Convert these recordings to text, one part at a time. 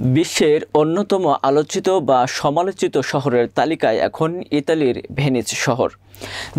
বিশ্বের অন্যতম আলোচিত বা সমালোচিত শহরের তালিকায় এখন ইতালির ভেনিস শহর।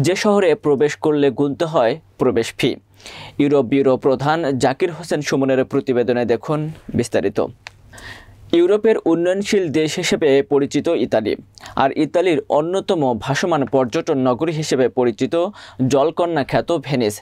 যে শহরে প্রবেশ করলে গুনতে হয় প্রবেশ ফি। ইউরোপ ব্যুরো প্রধান জাকির হোসেন সুমনের প্রতিবেদনে দেখুন বিস্তারিত। ইউরোপের উন্নয়নশীল দেশ হিসেবে পরিচিত ইতালি, আর ইতালির অন্যতম ভাসমান পর্যটন নগরী হিসেবে পরিচিত জলকন্যা খ্যাত ভেনিস।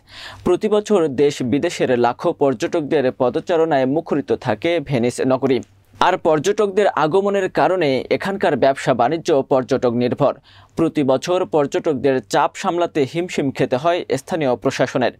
প্রতিবছর দেশ বিদেশের লাখো পর্যটকদের পদচারণায় মুখরিত থাকে ভেনিস নগরী। আর পর্যটকদের আগমনের কারণে এখানকার ব্যবসা বাণিজ্য পর্যটক নির্ভর। প্রতি বছর পর্যটকদের চাপ সামলাতে হিমশিম খেতে হয় স্থানীয় প্রশাসনের।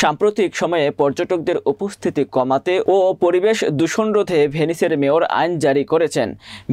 সাম্প্রতিক সময়ে পর্যটকদের উপস্থিতি কমাতে ও পরিবেশ দূষণ রোধে ভেনিসের মেয়র আইন জারি করেছেন।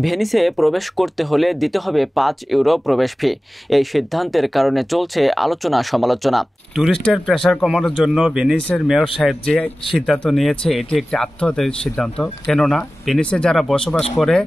ভেনিসে প্রবেশ করতে হলে দিতে হবে পাঁচ ইউরো প্রবেশ ফি। এই সিদ্ধান্তের কারণে চলছে আলোচনা সমালোচনা। ট্যুরিস্টের প্রেশার কমানোর জন্য ভেনিসের মেয়র সাহেব যে সিদ্ধান্ত নিয়েছে, এটি একটি আত্মহত্যার সিদ্ধান্ত। কেননা, ভেনিসে যারা বসবাস করে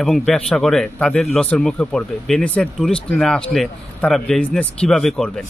এবং ব্যবসা করে, তাদের লসের মুখে পড়বে। ভেনিসের ট্যুরিস্ট না আসলে তারা বিজনেস কীভাবে করবেন?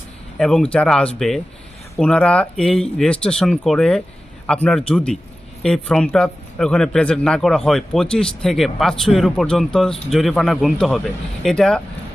এবং যারা আসবে, ওনারা এই রেজিস্ট্রেশন করে আপনার যদি এই ফর্মটা ওখানে প্রেজেন্ট না করা হয়, পঁচিশ থেকে পাঁচশো ইউরো পর্যন্ত জরিমানা গুনতে হবে। এটা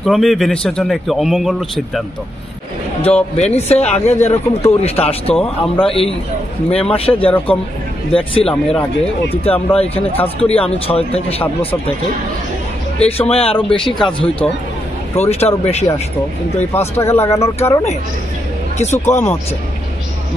ক্রমেই ভেনিসের জন্য একটি অমঙ্গল সিদ্ধান্ত। ভেনিসে আগে যেরকম টুরিস্ট আসতো, আমরা এই মে মাসে যেরকম দেখছিলাম এর আগে, অতীতে আমরা এখানে কাজ করি আমি ছয় থেকে সাত বছর থেকে। এই সময় আরও বেশি কাজ হইতো। টুরিস্ট আরও বেশি আসতো। কিন্তু এই পাঁচ টাকা লাগানোর কারণে কিছু কম হচ্ছে।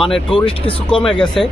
মানে টুরিস্ট কিছু কমে গেছে।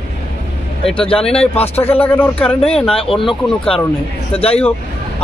এটা জানি না এই পাঁচ টাকা লাগানোর কারণে না অন্য কোনো কারণে। তো যাই হোক,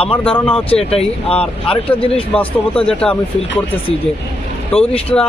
আমার ধারণা হচ্ছে এটাই। আর আরেকটা জিনিস বাস্তবতা যেটা আমি ফিল করতেছি যে টুরিস্টরা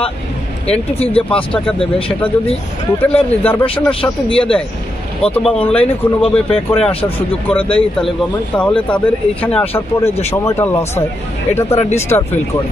এন্ট্রি ফি যে পাঁচ টাকা দেবে, সেটা যদি হোটেলের রিজার্ভেশনের সাথে দিয়ে দেয় অথবা অনলাইনে কোনোভাবে পে করে আসার সুযোগ করে দেয় ইতালি গভর্নমেন্ট তাহলে তাদের এইখানে আসার পরে যে সময়টা লস হয়, এটা তারা ডিস্টার্ব ফিল করে।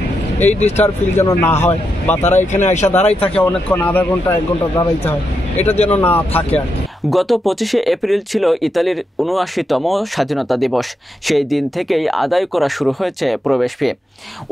এই ডিস্টার্ব ফিল যেন না হয় বা তারা এখানে আইসা দাঁড়াই থাকে অনেকক্ষণ, আধা ঘণ্টা, এক ঘণ্টা দাঁড়াইতে হয়, এটা যেন না থাকে আর গত পঁচিশে এপ্রিল ছিল ইতালির উনআশিতম স্বাধীনতা দিবস। সেই দিন থেকেই আদায় করা শুরু হয়েছে প্রবেশ ফি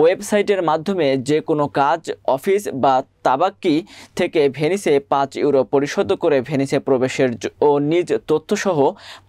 ওয়েবসাইটের মাধ্যমে যে কোনো কাজ, অফিস বা তাবাক্কি থেকে ভেনিসে পাঁচ ইউরো পরিশোধ করে ভেনিসে প্রবেশের ও নিজ তথ্যসহ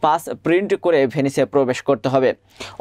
পাস প্রিন্ট করে ভেনিসে প্রবেশ করতে হবে।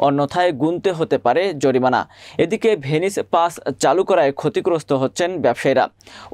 অন্যথায় গুনতে হতে পারে জরিমানা। এদিকে ভেনিস পাস চালু করায় ক্ষতিগ্রস্ত হচ্ছেন ব্যবসায়ীরা।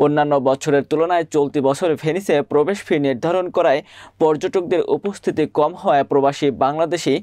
অন্যান্য বছরের তুলনায় চলতি বছর ভেনিসে প্রবেশ ফি নির্ধারণ করায় পর্যটকদের উপস্থিতি কম হওয়ায় প্রবাসী বাংলাদেশি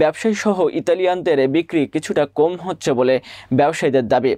ব্যবসায়ী সহ ইতালিয়ানদের বিক্রি কিছুটা কম হচ্ছে বলে ব্যবসায়ীদের দাবি।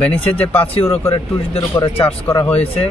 ভেনিসের যে পাঁচ ইউরো করে ট্যুরিস্টদের উপরে চার্জ করা হয়েছে।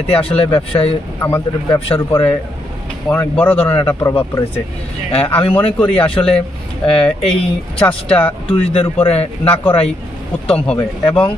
এতে আসলে ব্যবসায়ী, আমাদের ব্যবসার উপরে অনেক বড় ধরনের একটা প্রভাব পড়েছে। আমি মনে করি আসলে এই চার্জটা ট্যুরিস্টদের উপরে না করাই উত্তম হবে। এবং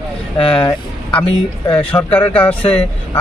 আমি সরকারের কাছে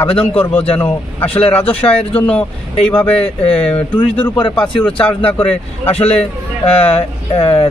আবেদন করব যেন আসলে রাজস্ব আয়ের জন্য এইভাবে ট্যুরিস্টদের উপরে পাঁচ ইউরো চার্জ না করে আসলে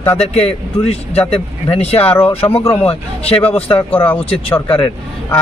তাদেরকে ট্যুরিস্ট যাতে ভেনিসে আরও সমগ্রময় সেই ব্যবস্থা করা উচিত সরকারের।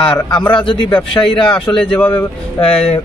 আর আমরা যদি ব্যবসায়ীরা আসলে যেভাবে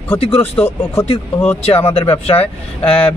ক্ষতিগ্রস্ত, ক্ষতি হচ্ছে আমাদের ব্যবসায়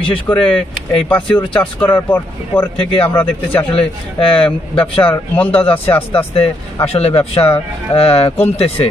বিশেষ করে এই পাঁচ ইউরো চার্জ করার পর পর থেকে আমরা দেখতেছি আসলে ব্যবসার মন্দাজ আছে আস্তে আস্তে আসলে ব্যবসা কমতেছে।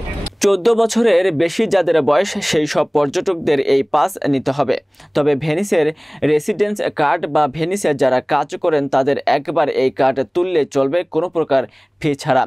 চোদ্দ বছরের বেশি যাদের বয়স, সেই সব পর্যটকদের এই পাস নিতে হবে। তবে ভেনিসের রেসিডেন্স কার্ড বা ভেনিসে যারা কাজ করেন, তাদের একবার এই কার্ড তুললে চলবে কোনো প্রকার ফি ছাড়া।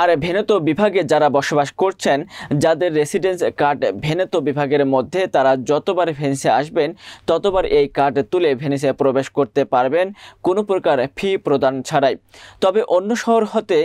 আর ভেনেতো বিভাগে যারা বসবাস করছেন, যাদের রেসিডেন্স কার্ড ভেনেতো বিভাগের মধ্যে তারা যতবার ভেনিসে আসবেন, ততবার এই কার্ড তুলে ভেনিসে প্রবেশ করতে পারবেন, কোনো প্রকার ফি প্রদান ছাড়াই। তবে অন্য শহর হতে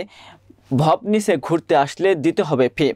ভবনিসে ঘুরতে আসলে দিতে হবে ফি।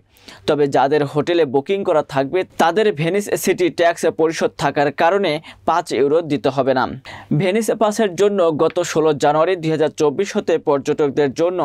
তবে যাদের হোটেলে বুকিং করা থাকবে, তাদের ভেনিস সিটি ট্যাক্স পরিশোধ থাকার কারণে পাঁচ ইউরো দিতে হবে না। ভেনিস পাসের জন্য গত ষোলো জানুয়ারি দু হাজার চব্বিশ হতে পর্যটকদের জন্য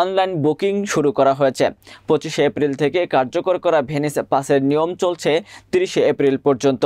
অনলাইন বুকিং শুরু করা হয়েছে। পঁচিশে এপ্রিল থেকে কার্যকর করা ভেনিস পাসের নিয়ম চলছে তিরিশে এপ্রিল পর্যন্ত।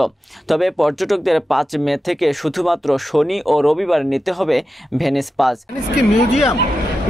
তবে পর্যটকদের পাঁচ মে থেকে শুধুমাত্র শনি ও রবিবার নিতে হবে ভেনিস পাস। মিউজিয়াম?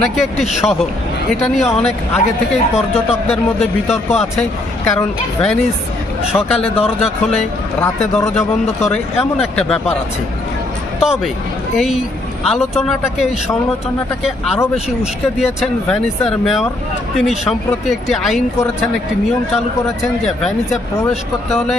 নাকি একটি শহর? এটা নিয়ে অনেক আগে থেকেই পর্যটকদের মধ্যে বিতর্ক আছে, কারণ ভ্যানিস সকালে দরজা খোলে, রাতে দরজা বন্ধ করে এমন একটা ব্যাপার আছে। তবে এই আলোচনাটাকে, এই সমালোচনাটাকে আরও বেশি উস্কে দিয়েছেন ভ্যানিসের মেয়র। তিনি সম্প্রতি একটি আইন করেছেন, একটি নিয়ম চালু করেছেন যে ভ্যানিসে প্রবেশ করতে হলে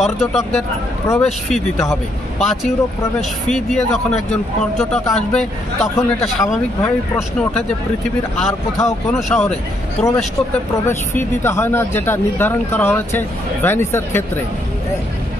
পর্যটকদের প্রবেশ ফি দিতে হবে। পাঁচ ইউরো প্রবেশ ফি দিয়ে যখন একজন পর্যটক আসবে, তখন এটা স্বাভাবিকভাবেই প্রশ্ন ওঠে যে পৃথিবীর আর কোথাও কোনো শহরে প্রবেশ করতে প্রবেশ ফি দিতে হয় না, যেটা নির্ধারণ করা হয়েছে ভ্যানিসের ক্ষেত্রে।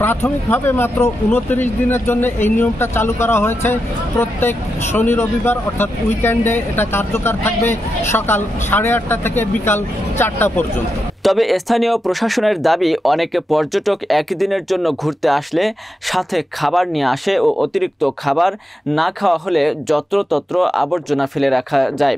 প্রাথমিকভাবে মাত্র উনত্রিশ দিনের জন্য এই নিয়মটা চালু করা হয়েছে। প্রত্যেক শনি, রবিবার অর্থাৎ উইকেন্ডে এটা কার্যকর থাকবে সকাল সাড়ে আটটা থেকে বিকাল চারটা পর্যন্ত। তবে স্থানীয় প্রশাসনের দাবি, অনেকে পর্যটক একদিনের জন্য ঘুরতে আসলে সাথে খাবার নিয়ে আসে ও অতিরিক্ত খাবার না খাওয়া হলে যত্রতত্র আবর্জনা ফেলে রাখা যায়,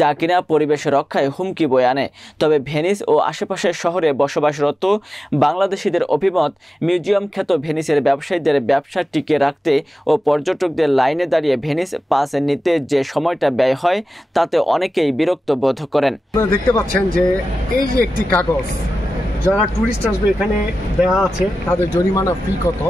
যা কিনা পরিবেশ রক্ষায় হুমকি বয়ে আনে। তবে ভেনিস ও আশেপাশের শহরে বসবাসরত বাংলাদেশিদের অভিমত, মিউজিয়াম খ্যাত ভেনিসের ব্যবসায়ীদের ব্যবসা টিকে রাখতে ও পর্যটকদের লাইনে দাঁড়িয়ে ভেনিস পাস নিতে যে সময়টা ব্যয় হয়, তাতে অনেকেই বিরক্ত বোধ করেন। দেখতে পাচ্ছেন যে এই যে একটি কাগজ যারা ট্যুরিস্ট আসবে, এখানে দেওয়া আছে, তাদের জরিমানা ফি কত?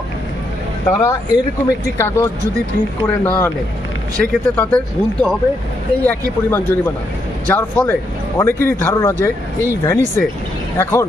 তারা এরকম একটি কাগজ যদি প্রিন্ট করে না আনে, সেক্ষেত্রে তাদের গুনতে হবে এই একই পরিমাণ জরিমানা। যার ফলে অনেকেরই ধারণা যে এই ভ্যানিসে এখন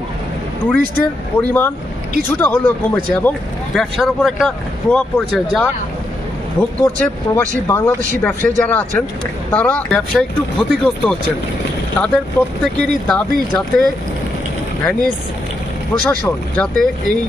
ট্যুরিস্টের পরিমাণ কিছুটা হলেও কমেছে এবং ব্যবসার উপর একটা প্রভাব পড়েছে। যা ভোগ করছে প্রবাসী বাংলাদেশি ব্যবসায়ী যারা আছেন, তারা ব্যবসায় একটু ক্ষতিগ্রস্ত হচ্ছেন। তাদের প্রত্যেকেরই দাবি যাতে ভ্যানিস প্রশাসন যাতে এই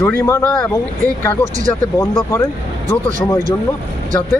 জরিমানা এবং এই কাগজটি যাতে বন্ধ করেন দ্রুত সময়ের জন্য যাতে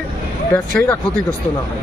ব্যবসায়ীরা ক্ষতিগ্রস্ত না হয়।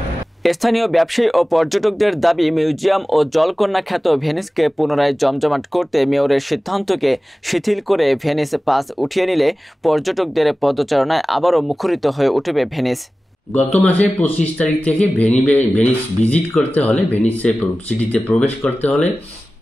স্থানীয় ব্যবসায়ী ও পর্যটকদের দাবি মিউজিয়াম ও জলকন্যা খ্যাত ভেনিসকে পুনরায় জমজমাট করতে মেয়রের সিদ্ধান্তকে শিথিল করে ভেনিস পাস উঠিয়ে নিলে পর্যটকদের পদচারণায় আবারও মুখরিত হয়ে উঠবে ভেনিস। গত মাসের পঁচিশ তারিখ থেকে ভেনিবে ভেনিস ভিজিট করতে হলে ভেনিসে সিটিতে প্রবেশ করতে হলে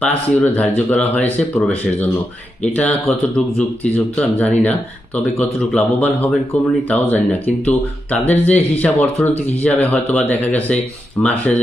পাঁচ ইউরো ধার্য করা হয়েছে প্রবেশের জন্য। এটা কতটুক যুক্তিযুক্ত আমি জানি না, তবে কতটুক লাভবান হবেন কমিউনি তাও জানি না। কিন্তু তাদের যে হিসাব অর্থনৈতিক হিসাবে হয়তোবা দেখা গেছে, মাসে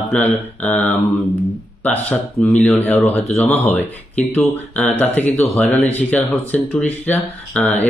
আপনার পাঁচ সাত মিলিয়ন ইউরো হয়তো জমা হবে। কিন্তু তাতে কিন্তু হয়রানির শিকার হচ্ছেন ট্যুরিস্টরা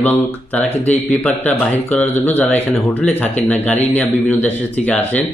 এবং তারা কিন্তু এই পেপারটা বাহির করার জন্য যারা এখানে হোটেলে থাকেন না, গাড়ি নিয়ে বিভিন্ন দেশের থেকে আসেন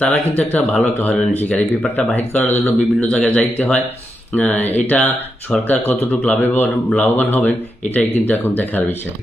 তারা কিন্তু একটা ভালো একটা হয়রানির শিকার। এই পেপারটা বাহির করার জন্য বিভিন্ন জায়গায় যাইতে হয়। এটা সরকার কতটুকু লাভবান লাভবান হবেন, এটাই কিন্তু এখন দেখার বিষয়।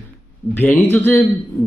ভেনিতুতে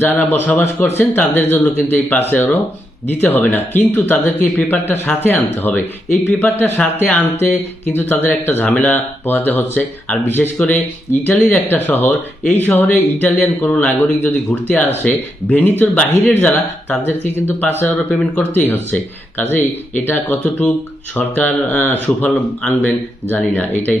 যারা বসবাস করছেন, তাদের জন্য কিন্তু এই পাঁচ ইউরো দিতে হবে না। কিন্তু তাদেরকে এই পেপারটা সাথে আনতে হবে। এই পেপারটা সাথে আনতে কিন্তু তাদের একটা ঝামেলা পোহাতে হচ্ছে। আর বিশেষ করে ইটালির একটা শহর, এই শহরে ইটালিয়ান কোনো নাগরিক যদি ঘুরতে আসে ভেনিতোর বাহিরের যারা, তাদেরকে কিন্তু পাঁচ ইউরো পেমেন্ট করতেই হচ্ছে। কাজেই এটা কতটুক সরকার সুফল আনবেন জানি না। এটাই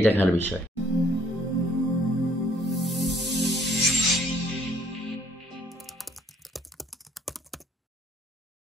দেখার বিষয়।